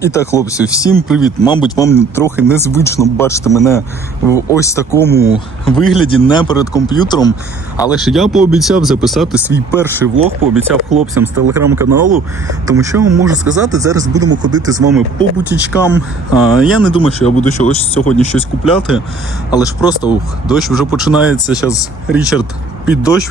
І так, хлопці, всім привіт. Мабуть, вам трохи незвично бачити мене в ось такому вигляді, не перед комп'ютером. Але ж я пообіцяв записати свій перший влог, пообіцяв хлопцям з телеграм-каналу. Тому що я вам можу сказати, зараз будемо ходити з вами по бутічкам. А, я не думаю, що я буду щось сьогодні щось купляти, але ж просто ух, дощ вже починається. Зараз Річард під дощ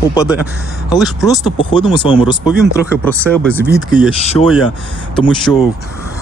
упаде. Але ж просто походимо з вами, розповім трохи про себе, звідки я, що я. Тому що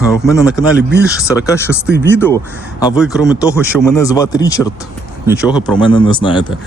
е, в мене на каналі більше 46 відео, а ви, крім того, що мене звати Річард, нічого про мене не знаєте.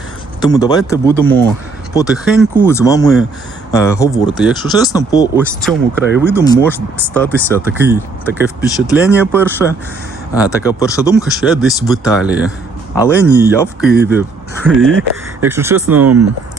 Тому давайте будемо потихеньку з вами е, говорити. Якщо чесно, по ось цьому краєвиду може статися такий, таке впечатлення перше, е, така перша думка, що я десь в Італії. Але ні, я в Києві. І, якщо чесно,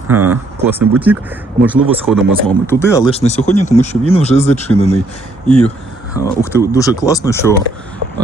а, класний бутік. Можливо, сходимо з вами туди, але ж не сьогодні, тому що він вже зачинений. І ух ти, дуже класно, що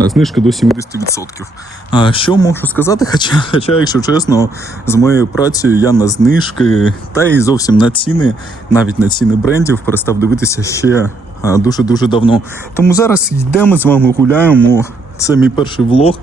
знижка до 70%. А, що можу сказати? Хоча, хоча, якщо чесно, з моєю працею я на знижки та й зовсім на ціни, навіть на ціни брендів, перестав дивитися ще дуже-дуже давно. Тому зараз йдемо з вами гуляємо. Це мій перший влог.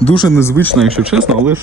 Дуже незвично, якщо чесно, але ж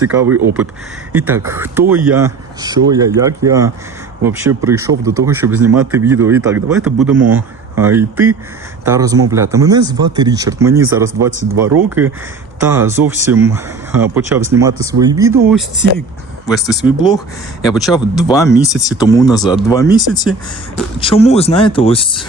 цікавий опит. І так, хто я, що я, як я взагалі прийшов до того, щоб знімати відео. І так, давайте будемо йти та розмовляти. Мене звати Річард, мені зараз 22 роки, та зовсім почав знімати свої відео. Ось ці. Вести свій блог я почав два місяці тому назад. Два місяці. Чому знаєте, ось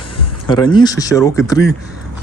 раніше, ще роки три,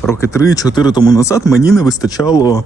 роки три-чотири тому назад, мені не вистачало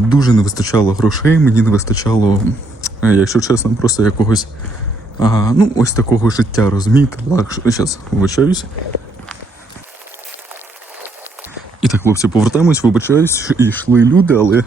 дуже не вистачало грошей, мені не вистачало, е, якщо чесно, просто якогось. Ага, ну ось такого життя, розумієте? Лакше. Зараз вибачаюсь. І так, хлопці, повертаємось, вибачаюсь, йшли люди, але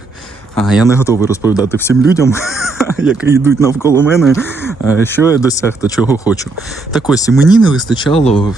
а, я не готовий розповідати всім людям, які йдуть навколо мене, е, що я досяг та чого хочу. Так ось, мені не вистачало.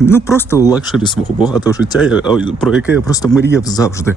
Ну, просто лакшері свого багатого життя, про яке я просто мріяв завжди.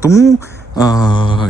Тому а,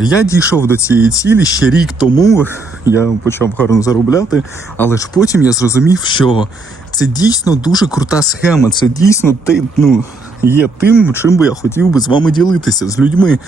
я дійшов до цієї цілі ще рік тому. Я почав гарно заробляти, але ж потім я зрозумів, що це дійсно дуже крута схема. Це дійсно те, ну, є тим, чим би я хотів би з вами ділитися з людьми.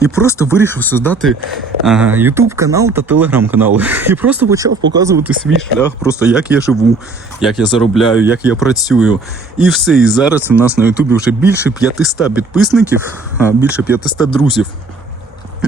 І просто вирішив создати YouTube канал та Telegram канал. І просто почав показувати свій шлях, просто як я живу, як я заробляю, як я працюю. І все. І зараз у нас на Ютубі вже більше 500 підписників, більше 500 друзів.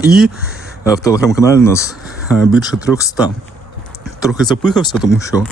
І е, в телеграм-каналі у нас е, більше 300. Трохи запихався, тому що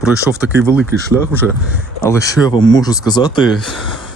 пройшов такий великий шлях вже. Але що я вам можу сказати?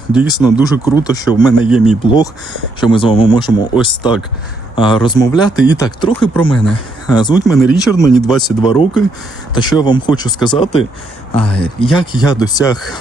Дійсно дуже круто, що в мене є мій блог, що ми з вами можемо ось так розмовляти. І так, трохи про мене. Звуть мене Річард, мені 22 роки. Та що я вам хочу сказати, як я досяг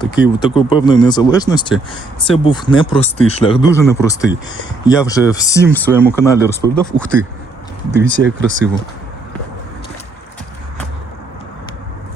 такий, такої певної незалежності, це був непростий шлях, дуже непростий. Я вже всім в своєму каналі розповідав. Ух ти! Дивіться, як красиво.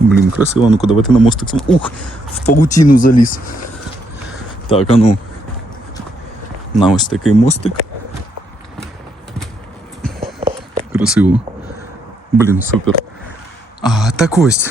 Блін, красиво, ну-ка, давайте на мостик. Ух, в паутину заліз. Так, а ну. На ось такий мостик. Красиво. Блін, супер. А, так ось,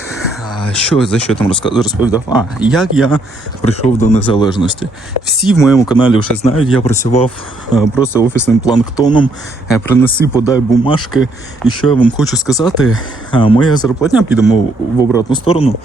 що за що я там розповідав? А, як я прийшов до незалежності. Всі в моєму каналі вже знають, я працював е, просто офісним планктоном. Е, Принеси, подай бумажки. І що я вам хочу сказати, моя зарплатня, підемо в обратну сторону.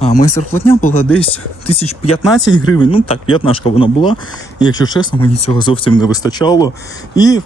А моя зарплатня була десь 1015 гривень. Ну так, п'ятнашка вона була. І якщо чесно, мені цього зовсім не вистачало. І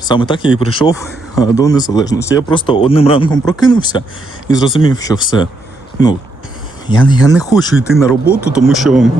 Саме так я і прийшов до незалежності. Я просто одним ранком прокинувся і зрозумів, що все. Ну, я, я не хочу йти на роботу, тому що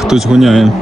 хтось гоняє.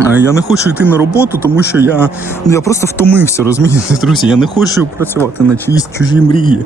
Я не хочу йти на роботу, тому що я, ну, я просто втомився, розумієте, друзі. Я не хочу працювати на чиїсь чужі мрії.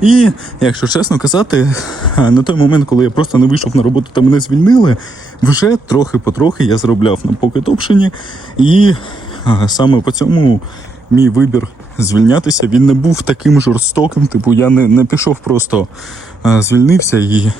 І, якщо чесно казати, на той момент, коли я просто не вийшов на роботу та мене звільнили, вже трохи-потрохи я заробляв на Option. І саме по цьому мій вибір звільнятися він не був таким жорстоким. Типу, я не, не пішов просто звільнився і,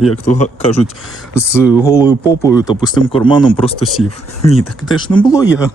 як то кажуть, з голою попою та пустим карманом просто сів. Ні, так теж не було. Я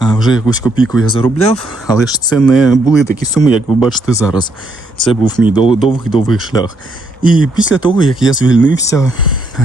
вже якусь копійку я заробляв, але ж це не були такі суми, як ви бачите зараз. Це був мій довгий-довгий шлях. І після того, як я звільнився,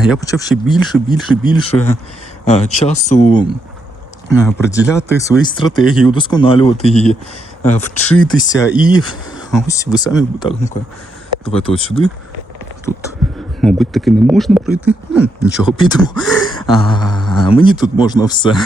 я почав ще більше, більше, більше е, часу е, приділяти свої стратегії, удосконалювати її, е, вчитися. І ось ви самі так, ну-ка, давайте ось сюди. Тут, мабуть, таки не можна пройти. Ну, нічого, підемо. А, мені тут можна все.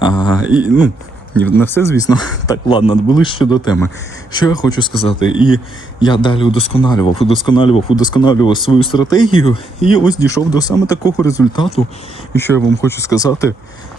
А, і, ну, ні, не все, звісно. Так, ладно, ближче до теми. Що я хочу сказати? І я далі удосконалював, удосконалював, удосконалював свою стратегію, і ось дійшов до саме такого результату. І що я вам хочу сказати,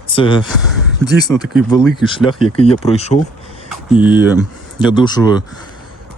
це дійсно такий великий шлях, який я пройшов. І я дуже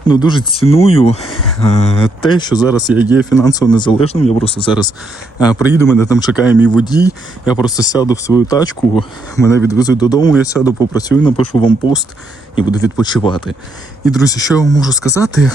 ну, дуже ціную е, те, що зараз я є фінансово незалежним. Я просто зараз е, приїду, мене там чекає мій водій. Я просто сяду в свою тачку, мене відвезуть додому, я сяду, попрацюю, напишу вам пост і буду відпочивати. І друзі, що я вам можу сказати?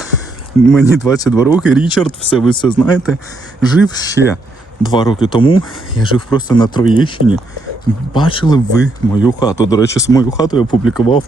Мені 22 роки, Річард, все ви все знаєте. Жив ще два роки тому. Я жив просто на Троєщині. Бачили ви мою хату. До речі, мою хату я опублікував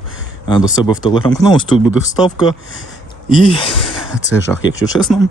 е, до себе в телеграм-канал. Ось тут буде вставка. І це жах, якщо чесно.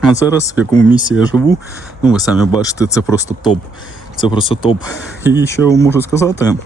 А зараз, в якому місці я живу, ну ви самі бачите, це просто топ. Це просто топ. І що я вам можу сказати?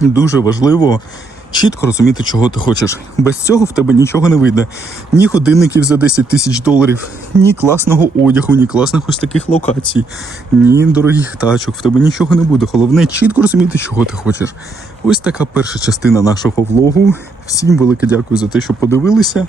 Дуже важливо чітко розуміти, чого ти хочеш. Без цього в тебе нічого не вийде. Ні годинників за 10 тисяч доларів, ні класного одягу, ні класних ось таких локацій, ні дорогих тачок. В тебе нічого не буде. Головне чітко розуміти, чого ти хочеш. Ось така перша частина нашого влогу. Всім велике дякую за те, що подивилися.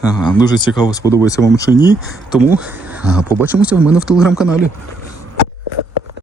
Ага, Дуже цікаво, сподобається вам чи ні. Тому побачимося в мене в телеграм-каналі.